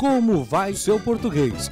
Como vai seu português?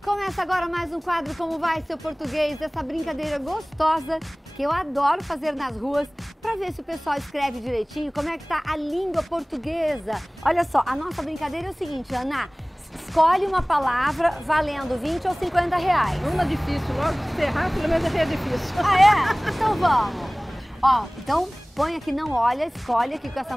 Começa agora mais um quadro Como vai seu português? Essa brincadeira gostosa que eu adoro fazer nas ruas para ver se o pessoal escreve direitinho, como é que tá a língua portuguesa. Olha só, a nossa brincadeira é o seguinte, Ana, escolhe uma palavra valendo 20 ou 50 reais. Uma difícil, logo se errar, pelo menos é difícil. Ah, é? Então vamos. Ó, então põe aqui, não olha, escolhe aqui com essa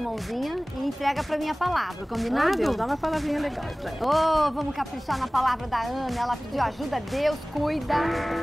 mãozinha e entrega pra minha palavra, combinado? Meu Deus, dá uma palavrinha legal pra ela. Ô, oh, vamos caprichar na palavra da Ana, ela pediu ajuda, Deus cuida.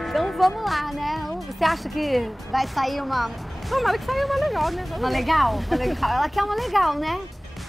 Então vamos lá, né? Você acha que vai sair uma... Tomara que saia uma legal, né? Vamos uma ver. legal? Uma legal. Ela quer uma legal, né?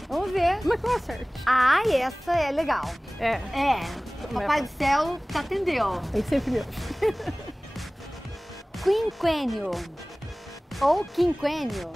Vamos ver. É que eu acerto? Ah, essa é legal. É. É. O Papai do Céu te atendeu. Tem sempre me Quinquênio ou quinquênio.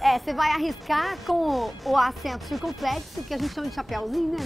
É, você vai arriscar com o acento circunflexo, que a gente chama de chapéuzinho, né?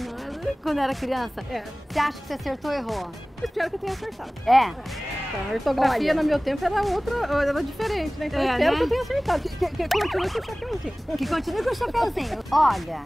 É? Quando era criança. É. Você acha que você acertou ou errou? Eu espero que eu tenha acertado. É? é. Então, a ortografia Olha. no meu tempo era outra, era diferente, né? Então é, eu espero né? que eu tenha acertado. Que, que, que continue com o chapéuzinho. Que continue com o chapéuzinho. Olha,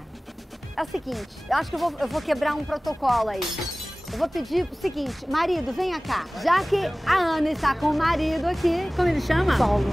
é o seguinte, eu acho que eu vou, eu vou quebrar um protocolo aí. Eu vou pedir o seguinte, marido, venha cá. Já que a Ana está com o marido aqui, como ele chama? Saulo.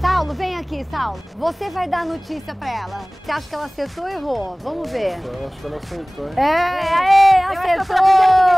Saulo, vem aqui, Saulo. Você vai dar notícia pra ela. Você acha que ela acertou ou errou? Vamos ver. Eu acho que ela acertou, hein? É, é acertou!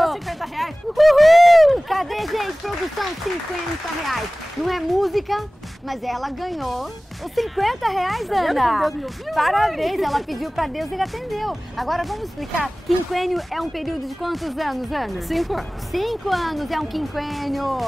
Eu 50 reais. Uhul! Cadê, gente? Produção, 50 reais. Não é música, mas ela ganhou os 50 reais, tá Ana. Parabéns, ela pediu para Deus e ele atendeu. Agora vamos explicar. Quinquênio é um período de quantos anos, Ana? Cinco anos. Cinco anos é um quinquênio.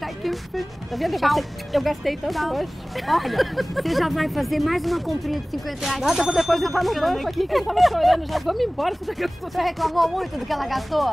Tá aqui. Tá vendo? Eu gastei, eu gastei tanto Tchau. hoje. Olha, você já vai fazer mais uma comprinha de 50 reais. Nada, eu vou depositar no banco aqui, que ele tava chorando já. Vamos embora. Você reclamou muito do que ela gastou?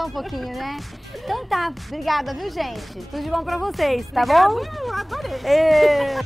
Só um pouquinho, né? Então tá, obrigada, viu, gente? Tudo de bom pra vocês, tá Obrigada, bom? Eu adorei. E...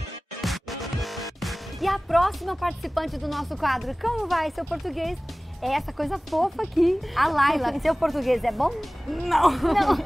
e a próxima participante do nosso quadro Como vai seu português? É essa coisa fofa aqui, a Laila. Seu português é bom? Não. Não.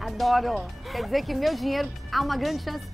Adoro. Quer dizer que meu dinheiro há uma grande chance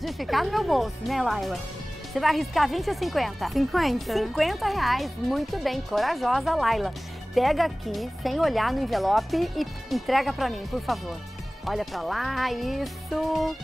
de ficar no meu bolso, né, Laila? Você vai arriscar 20 ou 50? 50. 50 reais. Muito bem, corajosa, Laila. Pega aqui, sem olhar no envelope e entrega pra mim, por favor. Olha pra lá, isso.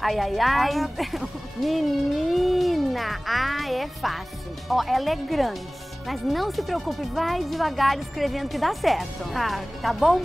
Ai, ai, ai. Menina, ah, é fácil. Ó, ela é grande, mas não se preocupe, vai devagar escrevendo que dá certo. Tá. Tá bom?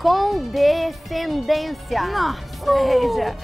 Condescendência. Nossa, uh.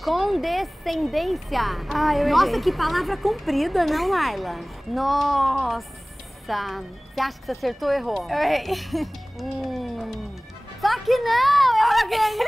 Condescendência. Ah, eu Nossa, errei. que palavra comprida, não, Laila? Nossa. Você acha que você acertou ou errou? Eu errei. Hum. Só que não, ela ganhou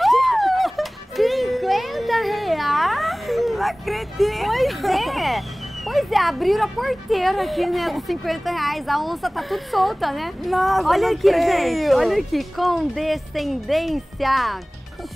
50 reais. Não acredito. Pois é. Pois é, abriram a porteira aqui, né, dos 50 reais. A onça tá tudo solta, né? Nossa, Olha aqui, creio. gente. Olha aqui, condescendência.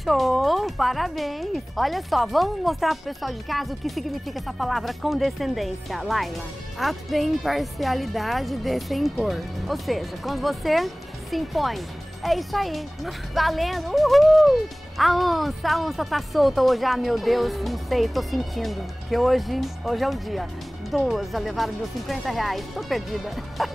Show, parabéns. Olha só, vamos mostrar pro pessoal de casa o que significa essa palavra condescendência, Laila. Ato de imparcialidade de se impor. Ou seja, quando você se impõe. É isso aí. Valendo. Uhul! A onça, a onça tá solta hoje. Ah, meu Deus, não sei, tô sentindo que hoje, hoje é o dia. Duas já levaram meus 50 reais. Tô perdida.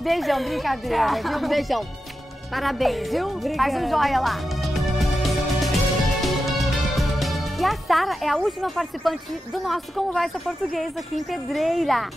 Beijão, brincadeira, viu? Beijão. Parabéns, viu? Obrigada. Faz um joia lá. A Sara é a última participante do nosso Como Vai Seu Português aqui em Pedreira.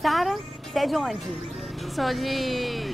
Sara, você é de onde? Sou de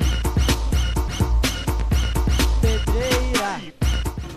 Pedreira.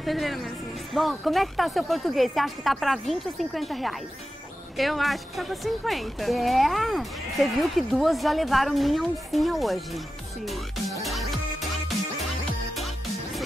Pedreira mesmo. Bom, como é que tá o seu português? Você acha que tá para 20 ou 50 reais? Eu acho que tá pra 50. É? Você viu que duas já levaram minha oncinha hoje. Sim.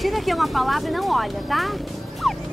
Tira aqui uma palavra e não olha, tá?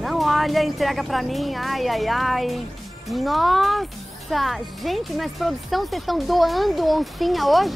Não olha, entrega pra mim. Ai, ai, ai. Nossa! Gente, mas produção, vocês estão doando oncinha hoje?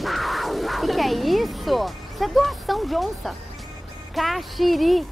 O que, que é isso? Isso é doação de onça. Caxiri.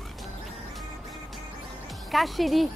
Caxiri.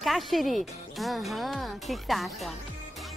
Caxiri. Aham, o que, que você acha?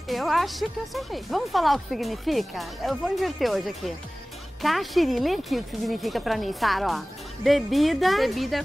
Eu acho que eu acertei. Vamos falar o que significa? Eu vou inverter hoje aqui. Caxiri, lê aqui o que significa pra mim, Sara, ó. Bebida Bebida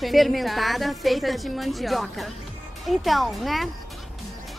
fermentada, fermentada, feita de mandioca. Então, né?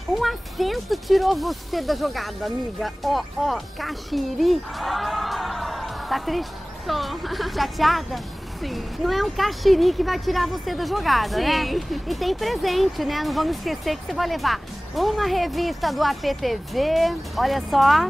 Um acento tirou você da jogada, amiga. Ó, ó, caxiri. Tá triste? Tô. Chateada? Sim. Não é um caxiri que vai tirar você da jogada, né? Sim. E tem presente, né? Não vamos esquecer que você vai levar uma revista do APTV, olha só.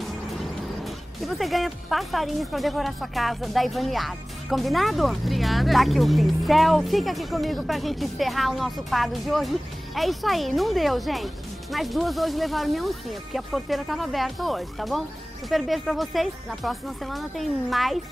E você ganha passarinhos para decorar sua casa da Ivani Artes. Combinado? Obrigada. Tá aqui o pincel. Fica aqui comigo pra gente encerrar o nosso quadro de hoje. É isso aí, não deu, gente. Mas duas hoje levaram minha oncinha, porque a porteira tava aberta hoje, tá bom? Super beijo pra vocês. Na próxima semana tem mais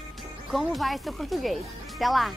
Como Vai Seu Português. Até lá!